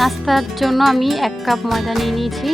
নাস্তার জন্য আমি এক কাপ ময়দা নিয়ে নিয়েছি,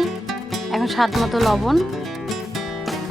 এখন স্বাদ মতো লবণ।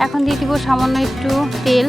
এখন দিয়ে দিব সামান্য একটু তেল।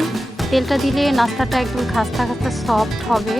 তেলটা দিলে নাস্তাটা একদম খাস্তা খাস্তা সফট হবে।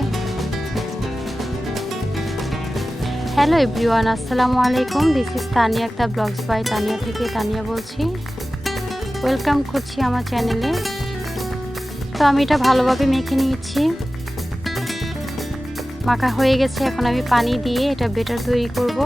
হ্যালো এভরিওয়ান আসসালামু আলাইকুম। দিস ইজ তানিয়া একটা ব্লগস বাই তানিয়া থেকে তানিয়া বলছি। ওয়েলকাম করছি আমার চ্যানেলে তো আমি এটা ভালোভাবে মেখে নিয়েছি। মাখা হয়ে গেছে। এখন আমি পানি দিয়ে এটা বেটার তৈরি করব।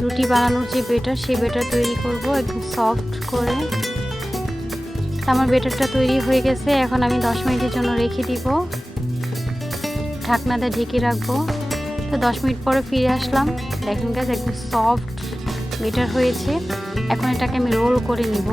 রুটি বানানোর যে বেটার, সেই বেটার তৈরি করব একদম সফট করে। আমার বেটারটা তৈরি হয়ে গেছে। এখন আমি দশ মিনিটের জন্য রেখে দিব। ঢাকনা দিয়ে ঢেকে রাখব। তো দশ মিনিট পরে ফিরে আসলাম। দেখেন গাছ একদম সফট বেটার হয়েছে। এখন এটাকে আমি রোল করে নিব।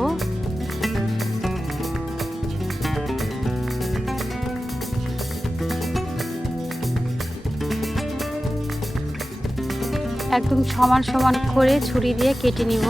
একদম সমান সমান করে ছুরি দিয়ে কেটে নিব।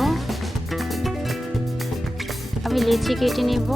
আমি লেচি কেটে নেব।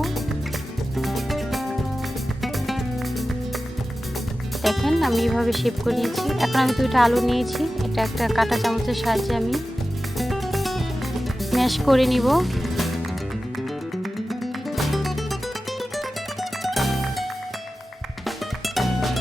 দেখেন আমি এভাবে শেপ করে নিয়েছি। এখন আমি দুইটা আলু নিয়েছি। এটা একটা কাটা চামচের সাহায্যে আমি ম্যাশ করে নিব।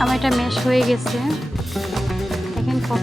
আমার এটা ম্যাশ হয়ে গেছে। দেখেন খুব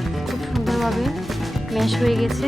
সুন্দরভাবে। ম্যাশ হয়ে গেছে।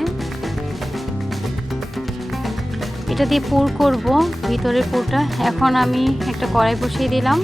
এটা দিয়ে পুর করব, ভিতরের পুরটা। এখন আমি একটা কড়াই বসিয়ে দিলাম।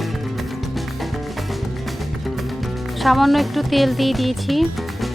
সামান্য একটু তেল দিয়ে দিয়েছি।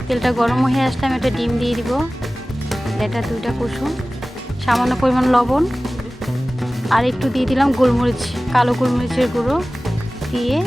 তেলটা গরম হয়ে আসলে আমি একটা ডিম দিয়ে দিব। এটা দুইটা কুসুম সামান্য পরিমাণ লবণ। আর একটু দিয়ে দিলাম গোলমরিচ, কালো গোলমরিচের গুঁড়ো। দিয়ে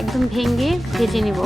একদম ভেঙে ভেজে নেব।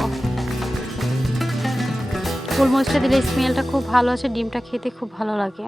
গোলমরিচটা দিলে স্মেলটা খুব ভালো আছে ডিমটা খেতে খুব ভালো লাগে।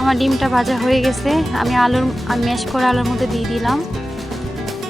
আমার ডিমটা ভাজা হয়ে গেছে, আমি আলুর ম্যাশ করে আলুর মধ্যে দিয়ে দিলাম।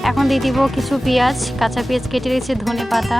এখন দিয়ে দিব কিছু পেঁয়াজ, কাঁচা পেঁয়াজ কেটে রেখেছে, ধনে পাতা,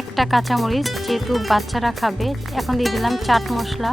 একটা কাঁচামরিচ, যেহেতু বাচ্চারা খাবে, এখন দিয়ে দিলাম চাট মশলা।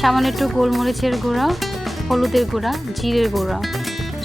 সামান্য একটু গোলমরিচের গুঁড়া, হলুদের গুঁড়া, জিরের গুঁড়া।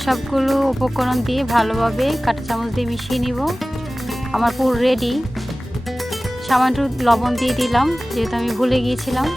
সবগুলো উপকরণ দিয়ে ভালোভাবে কাঁটা চামচ দিয়ে মিশিয়ে নিব। আমার পুর রেডি সামান্য লবণ দিয়ে দিলাম, যেহেতু আমি ভুলে গিয়েছিলাম।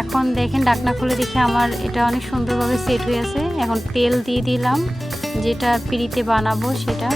এখন দেখেন ডাকনা খুলে দেখে আমার এটা অনেক সুন্দরভাবে সেট হয়ে আছে। এখন তেল দিয়ে দিলাম, যেটা পিড়িতে বানাবো সেটা।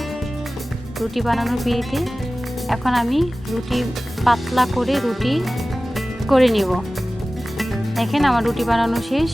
রুটি বানানোর পিড়িতে। এখন আমি রুটি পাতলা করে রুটি করে নেব। দেখেন আমার রুটি বানানো শেষ।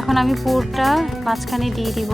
এখন আমি পুরটা মাঝখানে দিয়ে দিব।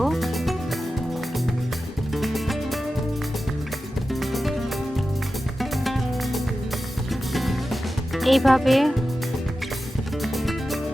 এইভাবে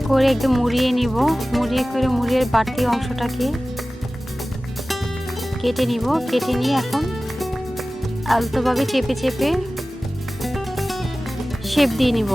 করে একদম মুড়িয়ে নিব। মুড়িয়ে করে মুড়িয়ে বাড়তি অংশটাকে কেটে নিব। কেটে নিয়ে এখন আলতোভাবে চেপে চেপে শেপ দিয়ে নিব।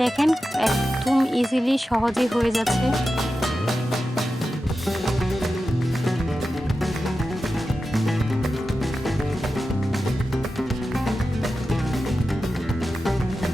দেখেন, একদম ইজিলি সহজেই হয়ে যাচ্ছে।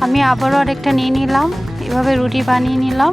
আমি আবারও আরেকটা নিয়ে নিলাম, এভাবে রুটি বানিয়ে নিলাম।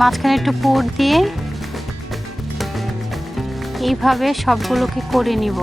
মাঝখানে একটু পুর দিয়ে এইভাবে সবগুলোকে করে নিব।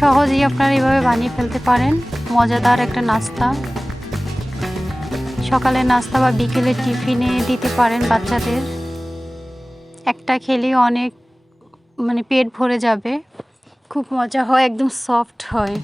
সহজেই আপনারা এইভাবে বানিয়ে ফেলতে পারেন। মজাদার একটা নাস্তা। সকালে নাস্তা বা বিকেলে টিফিনে দিতে পারেন বাচ্চাদের। একটা খেলেই অনেক মানে পেট ভরে যাবে। খুব মজা হয়, একদম সফট হয়।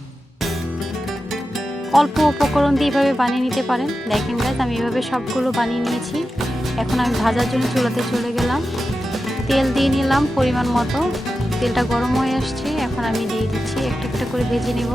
অল্প উপকরণ দিয়ে এভাবে বানিয়ে নিতে পারেন। দেখেন গাছ আমি এভাবে সবগুলো বানিয়ে নিয়েছি। এখন আমি ভাজার জন্য চুলাতে চলে গেলাম। তেল দিয়ে নিলাম পরিমাণ মতো। তেলটা গরম হয়ে আসছে, এখন আমি দিয়ে দিচ্ছি, একটা একটা করে ভেজে নেব।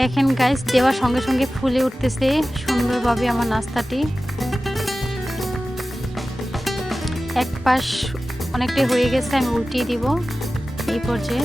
দেখেন গাইস দেওয়ার সঙ্গে সঙ্গে ফুলে উঠতেছে সুন্দরভাবে আমার নাস্তাটি। এক পাশ অনেকটাই হয়ে গেছে, আমি উল্টিয়ে দিব এই পর্যায়ে।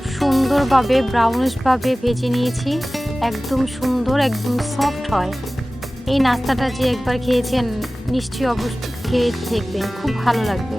খুব সুন্দরভাবে ব্রাউনিশভাবে ভেজে নিয়েছি। একদম সুন্দর, একদম সফট হয়। এই নাস্তাটা যে একবার খেয়েছেন, নিশ্চয়ই অবশ্যই খেয়ে দেখবেন। খুব ভালো লাগবে।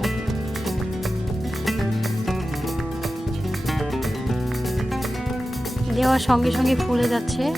দেওয়ার সঙ্গে সঙ্গে ফুলে যাচ্ছে।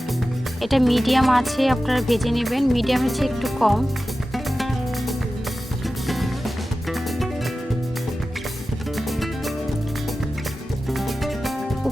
এটা মিডিয়াম আছে, আপনারা ভেজে নেবেন। মিডিয়ামের চেয়ে একটু কম।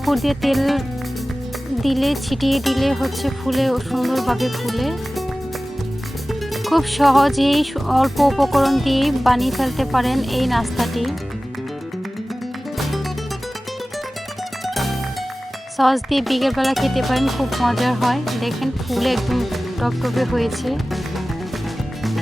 উপর দিয়ে তেল দিলে, ছিটিয়ে দিলে হচ্ছে ফুলে ও সুন্দরভাবে ফুলে। খুব সহজেই অল্প উপকরণ দিয়ে বানিয়ে ফেলতে পারেন এই নাস্তাটি। সস দিয়ে বিকেলবেলা খেতে পারেন, খুব মজার হয়। দেখেন ফুলে একদম টপটপে হয়েছে।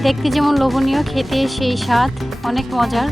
দেখতে যেমন লোভনীয়, খেতে সেই স্বাদ অনেক মজার।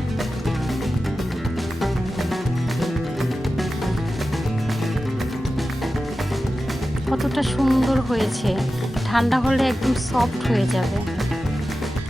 কতটা সুন্দর হয়েছে। ঠান্ডা হলে একদম সফট হয়ে যাবে।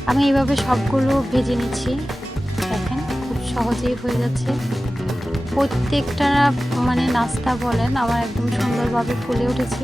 আমি এইভাবে সবগুলো ভেজে নিচ্ছি। দেখেন, খুব সহজেই হয়ে যাচ্ছে। প্রত্যেকটা মানে নাস্তা বলেন, আমার একদম সুন্দরভাবে ফুলে উঠেছে।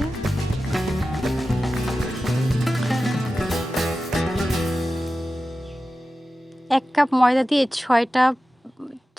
এক কাপ ময়দা দিয়ে ছয়টা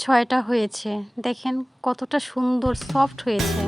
ছয়টা হয়েছে। দেখেন, কতটা সুন্দর সফট হয়েছে।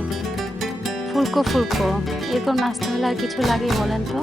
ফুলকো ফুলকো। এরকম নাস্তা হলে আর কিছু লাগে বলেন তো?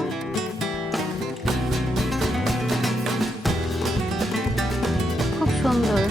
খুব সুন্দর।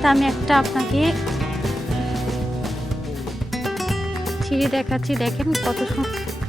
তা আমি একটা আপনাকে ছিঁড়ে দেখাচ্ছি, দেখেন কত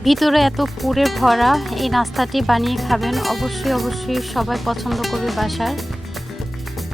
ভিতরে এত পুরে ভরা এই নাস্তাটি বানিয়ে খাবেন। অবশ্যই অবশ্যই সবাই পছন্দ করবে বাসার।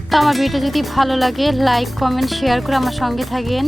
তো আমার ভিডিও যদি ভালো লাগে লাইক কমেন্ট শেয়ার করে আমার সঙ্গে থাকেন।